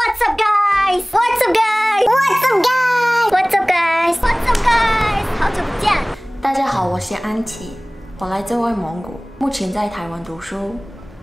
What's up, guys? What's up, guys? What's up, guys? What's up, guys? What's up, guys? 好久不见！大家好，我是安琪，我来自外蒙古，目前在台湾读书，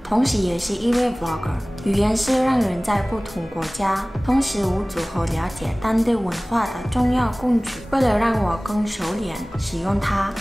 同时也是一位 vlogger。语言是让人在不同国家同时无阻和了解当地文化的重要工具。为了让我更熟练使用它，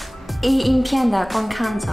一影片的观看者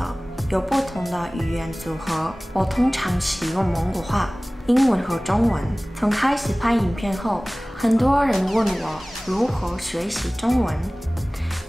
有不同的语言组合，我通常使用蒙古话。英文和中文。从开始拍影片后，很多人问我如何学习中文，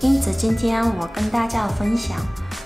因此今天我跟大家分享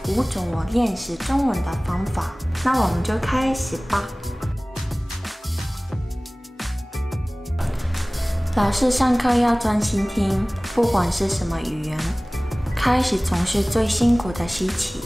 五种我练习中文的方法。那我们就开始吧。老师上课要专心听，不管是什么语言，开始总是最辛苦的时期，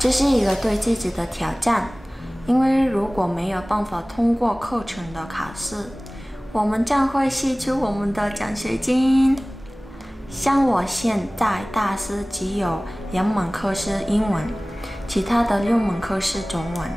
这是一个对自己的挑战。因为如果没有办法通过课程的考试，我们将会失去我们的奖学金。像我现在大四只有两门课是英文，其他的六门课是中文。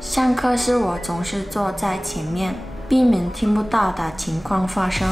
上课时我总是坐在前面，避免听不到的情况发生。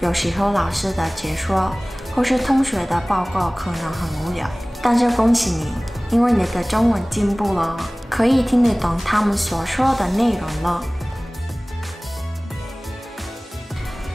有时候老师的解说或是同学的报告可能很无聊，但是恭喜你，因为你的中文进步了。可以听得懂他们所说的内容了。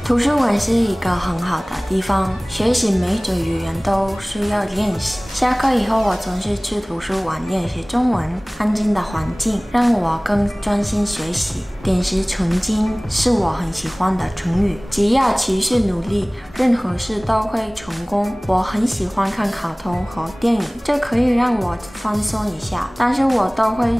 图书馆是一个很好的地方，学习每种语言都需要练习。下课以后，我总是去图书馆练习中文。安静的环境让我更专心学习。点石成金是我很喜欢的成语。只要持续努力，任何事都会成功。我很喜欢看卡通和电影，这可以让我放松一下。但是我都会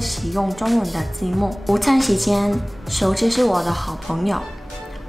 使用中文的字幕。午餐时间，手机是我的好朋友。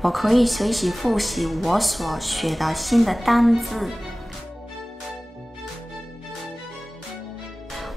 我可以随时复习我所学的新的单词。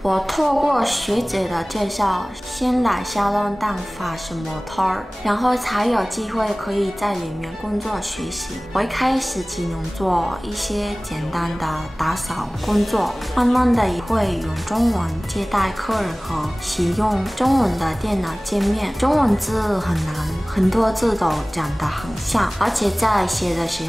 我透过学姐的介绍，先来下龙蛋法式模特儿，然后才有机会可以在里面工作学习。我一开始只能做一些简单的打扫工作，慢慢的也会用中文接待客人和使用中文的电脑界面。中文字很难，很多字都长得很像，而且在写的时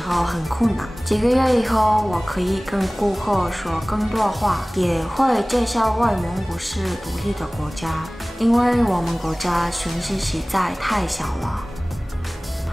候很困难。几个月以后，我可以跟顾客说更多话，也会介绍。外蒙古是独立的国家，因为我们国家城市实在太小了。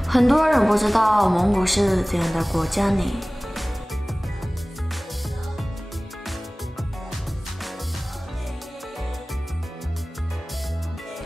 很多人不知道蒙古是怎样的国家呢？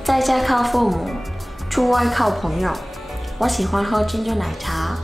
在家靠父母，出外靠朋友。我喜欢喝珍珠奶茶。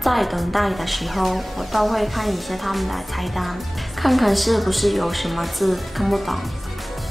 在等待的时候，我都会看一下他们的菜单，看看是不是有什么字看不懂。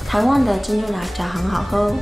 台湾的珍珠奶茶很好喝。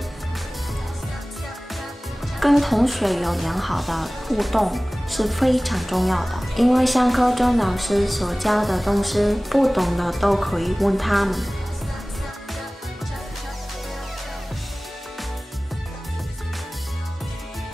跟同学有良好的互动是非常重要的，因为上课中老师所教的东西，不懂的都可以问他们。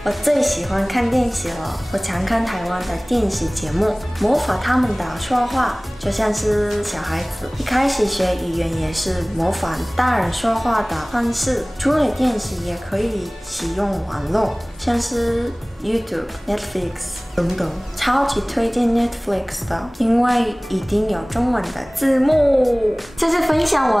我最喜欢看电视了，我常看台湾的电视节目，模仿他们的说话，就像是小孩子一开始学语言也是模仿大人说话的方式。除了电视，也可以使用网络，像是 YouTube、Netflix 等等。超级推荐 Netflix 的，因为一定有中文的字幕。这是分享我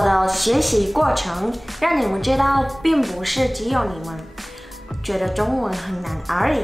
的学习过程，让你们知道，并不是只有你们。觉得中文很难而已。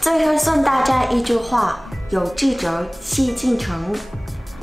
最后送大家一句话：有志者事竟成。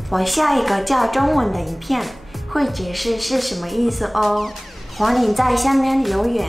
我下一个教中文的影片会解释是什么意思哦。欢迎在下面留言，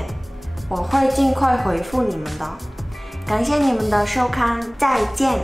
我会尽快回复你们的。感谢你们的收看，再见。